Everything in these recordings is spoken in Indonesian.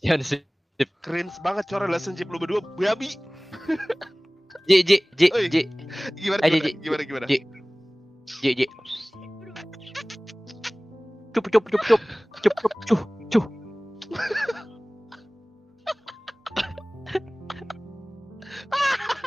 Jangan sih. Cringe banget coy relationship lu berdua babi. J J J. J Gimana Ayo, gimana Ji. gimana gimana? Ji. J J. Cup cup cup cup cup cup cup cup.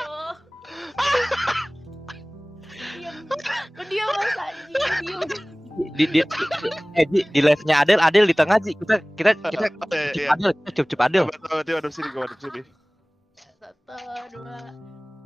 Oh. Diam. Diam Mas Aji, diam. Di di eh di, di live nya Adel Adel di tengah Ji. Kita kita kita Oh, iya, iya. Adel kita cup cup Adel. Coba coba coba sini gua ada sini. Satu, dua.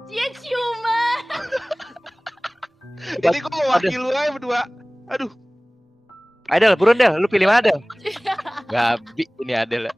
Cia ciuman. Ini gua mau wakil lu aja berdua. Aduh, Adel buruan Del, lu pilih mana Del? Gabi ini Adel.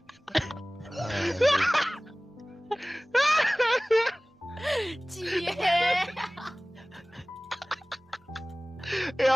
Cie.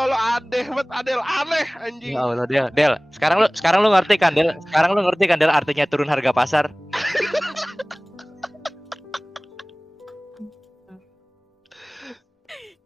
Allah aneh banget Adel aneh anjing. Ya Allah Del, Del. Sekarang lu sekarang lu ngerti kan Del? Sekarang lu ngerti kan Del artinya turun harga pasar?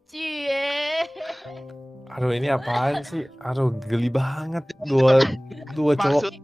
Cie. Aduh ini apaan sih? Aduh geli banget dua dua cowok. Maksud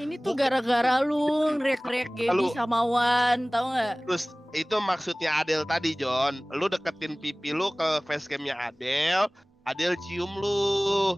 Ini tuh gara-gara lu ngereak-reak Gaby sama Wan, tau nggak? terus itu maksudnya Adel tadi John. Lu deketin pipi lu ke facecamnya Adel. Adel cium lu.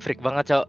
Freak banget, Cok.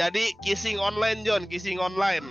Jadi kissing online John, kissing online.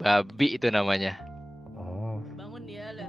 Babi itu namanya. Oh. Bangun dia lah.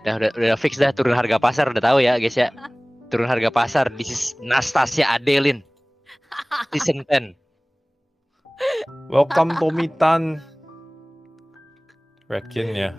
Udah, udah, udah fix dah turun harga pasar udah tahu ya guys ya. Turun harga pasar this is Nastasia Adelin. Season 10. Welcome Tomitan. Rekin ya.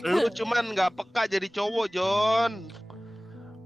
Lu cuman nggak peka jadi cowok John.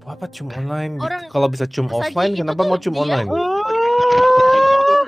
Apa cum online? Orang- Kalau bisa cum offline, itu kenapa mau cum dia- online?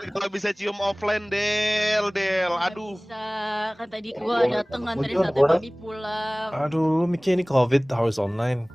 Kalau bisa cium offline Del, Del. Aduh. Bisa. Kan tadi gua dateng nganterin sate babi pulang. Aduh, lu mikir ini COVID harus online.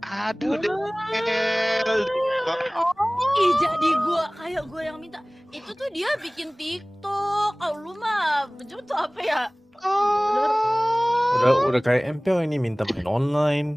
Aduh Del. Ih jadi gua kayak gua yang minta. Itu tuh dia bikin TikTok. Oh lu mah bejo tuh apa ya? Udah udah kayak MPL ini minta main online,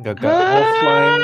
gagal offline.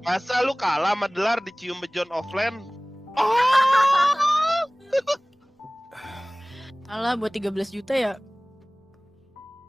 Masa lu kalah sama Delar dicium bejon offline? Alah buat 13 juta ya.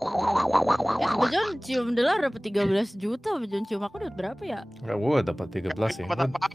Ya, Bejon cium delar dapat 13 juta, Bejon cium aku dapat berapa ya? Enggak, gua dapat 13 ya. Dapat.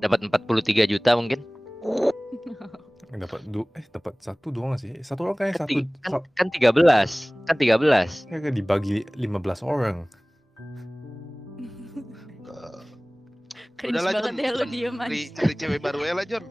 Dapat 43 juta mungkin. dapat du eh dapat satu doang sih? Satu orang kayak satu Kan, kan, sa- kan 13. Kan 13. kayak dibagi 15 orang. Cringe Udahlah, banget Jon. ya lu diem Cari, aja. cari cewek baru ya lah John.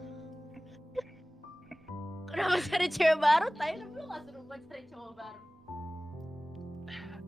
Kenapa cari cewek baru? Tadi lu gak suruh gua cari cowok baru.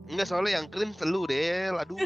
Enggak soalnya yang keren lu Del. Aduh.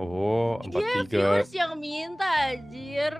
Oh, Dia 43. viewers yang minta anjir.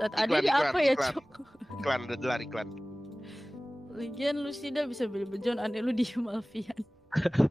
Lihat ada Iklan, di iklan, apa ya. Cok? Iklan udah Delar iklan. Lagian lu sih dah bisa beli bejon, aneh lu diem Alfian.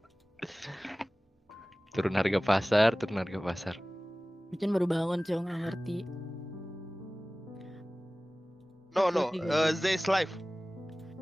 Turun harga pasar, turun harga pasar. Bejon baru bangun, Cok, gak ngerti. No no, uh, Zay's life.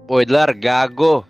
Woi, Dlar, gago.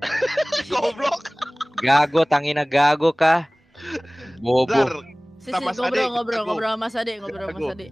Goblok. Gago, tangina gago kah? Bobo. Delar, Sisi, ngobrol, Ade, ngobrol, aku. ngobrol sama Mas Ade, ngobrol sama. Mas Ade.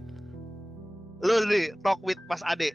Lu nih talk with Mas Ade.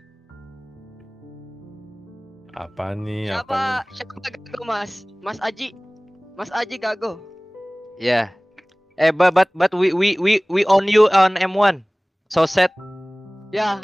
Apa nih? Apa Siapa nih? siapa gago mas? Mas Aji. Mas Aji gago. Ya. Eh, but but but we we we we own you on M1. So sad. Ya.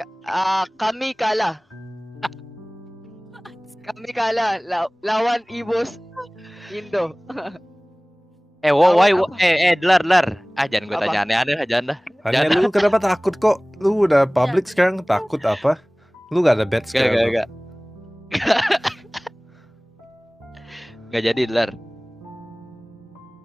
Ka- ah, kami kalah. kami kalah La- lawan Ibos Indo. Eh, why, why, Lawan eh, eh, Dlar, Dlar. Ah, jangan gue Apa? tanya aneh-aneh, jangan dah. Hanya Jangan. lu kenapa takut kok? Lu udah public sekarang takut apa? Lu gak ada Gak, sekarang. gak, lu. gak. Gak jadi, Dlar.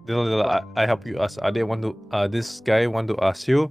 Dil, Dil, I, I help you ask. Ade want to, uh, this guy want to ask you,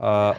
uh,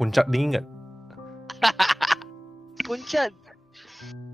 puncak dingin nggak? Puncak.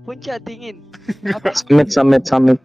Puncak dingin. Summit, summit, summit.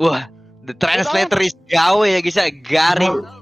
Wah, the translator is gawe ya, guys. ya. Garing.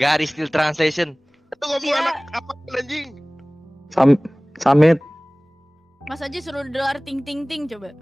Garis still translation. Itu ngomong Iya. anak apa anjing? Sum, summit. Mas Aji suruh delar ting ting ting coba.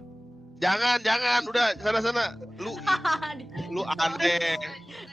Jangan, jangan, udah sana sana. Lu lu aneh.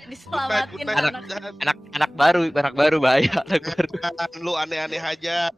Diselamatin anak. night. Anak anak baru, anak baru bahaya, anak baru. Lu aneh-aneh aja.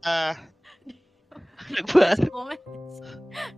Anak baru. Komen.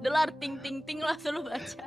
Delar ting ting ting langsung lu baca.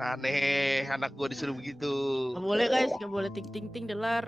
Aneh, anak gua disuruh begitu. Gak boleh guys, gak boleh ting ting ting delar.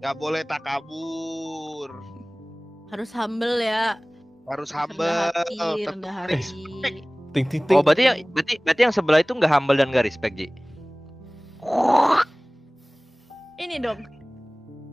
Gak boleh takabur. Harus humble ya. Harus Rendah humble. hati, tetap rendah hati. Ting ting ting. Oh, berarti yang berarti berarti yang sebelah itu nggak humble dan nggak respect, Ji. Ini dong.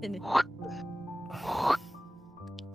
Ini.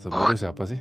Sebenarnya siapa sih?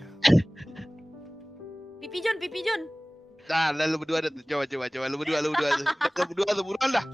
Pipi John, Pipi John. Nah, lah, lu berdua dah tuh. Coba coba coba lu berdua lu berdua. Lu berdua lu buruan dah.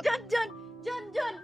John, John, John, John.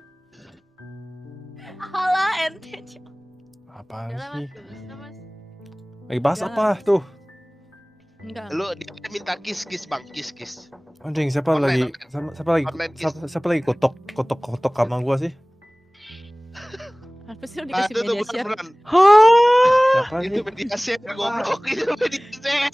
Alah ente. John. Apaan Udah lah, sih? Lagi bahas Udah apa tuh? Enggak. Lu dia minta kiss kiss Bang, kiss kiss. Anjing siapa Online, lagi online. siapa, siapa lagi Online siapa, siapa lagi kotok kotok kotok kamar gua sih? Apa sih Ah, dikasih tuh media share? Siapa Itu media share goblok, itu media share.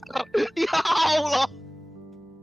Ya Allah.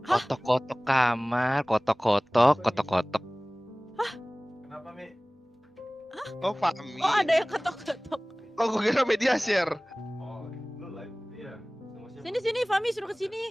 Kotok-kotok kamar, kotok-kotok, kotok-kotok. Kenapa Mi? Oh, Fahmi. Oh ada yang ketok-ketok. Oh, gua kira media share. Oh, lu live iya. Sama siapa? Sini sini, Fami suruh ke sini.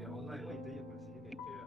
Ya ya ya.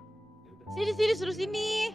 Sini sini suruh sini.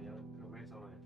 Yang kemarin soalnya.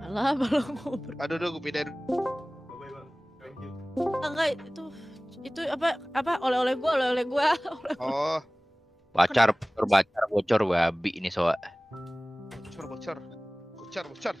Alah balong ngobrol. Aduh, aduh, gua pindahin. Bye bye bang. Thank you. Enggak itu itu apa apa oleh-oleh gua, oleh-oleh gua. Oh, Bacar, bocor, bacar, bocor, babi ini soal. bocor, bocor. Bocor, bocor.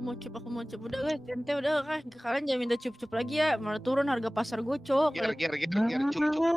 Aku mau cup, aku mau cup. Udah guys, ente udah kan kalian jangan minta cup-cup lagi ya. Malah turun harga pasar gua, Cok. Ger, ger, ger, ger, cup, cup, cup,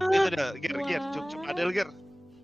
cup. Itu dah, ger, ger, cup, cup, adel, ger.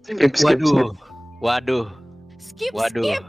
Skip, skip, skip. Waduh, waduh, Skip, waduh, skip.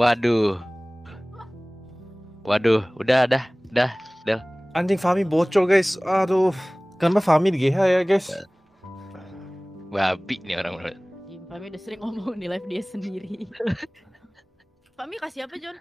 waduh, waduh, udah, dah, dah. Anjing Fami bocor guys. Aduh. Kenapa Fami di GH ya guys? Babi nih orang. Jim, Fami udah sering ngomong di live dia sendiri. Fami kasih apa, John?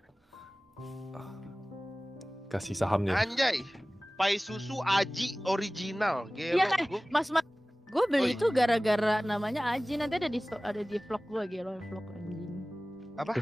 Kasih sahamnya. Anjay. Pai susu Aji original. Gelo. Iya, kan? Gua- Mas, mas. Gue Oh, beli iya. itu gara-gara namanya Aji nanti ada di ada di vlog gue gelo vlog anjing. Apa?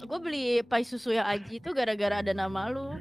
Gue beli pai susu yang Aji itu gara-gara ada nama lu.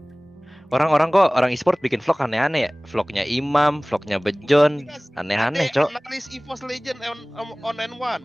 Orang-orang kok orang e-sport bikin vlog aneh-aneh ya. Vlognya Imam, vlognya Bejon, aneh-aneh, Cok. Analis EVOS Legend on, on, on N1.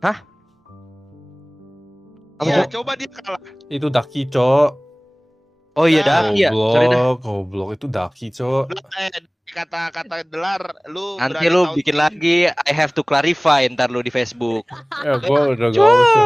Hah? Apa, Cok? coba dia kalah. Itu Daki, Cok. Oh iya, Nah, iya. Sorry dah. Goblok, goblok itu Daki, Cok. Kata-kata delar, lu Nanti lu bikin lagi I have to clarify ntar lu di Facebook. Ya gua udah gak usah.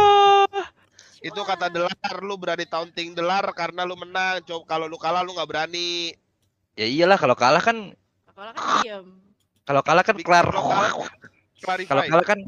Itu kata delar, lu berani taunting delar karena lu menang. Coba kalau lu kalah lu nggak berani. Ya iyalah kalau kalah kan Kalau kan diem. kalau kalah kan kelar. kalau kalah, Kalau kalah kan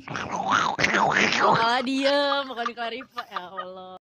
Kalau kalah diem, bukan di clarify. Ya Allah.